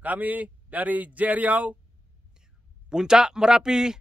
Kami dari Jeriau. Puncak Merapi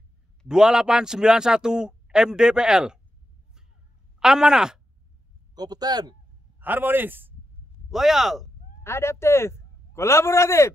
2891 MDPL. Amanah. Kompeten. Harmonis. Loyal. Adaptif. Kolaboratif.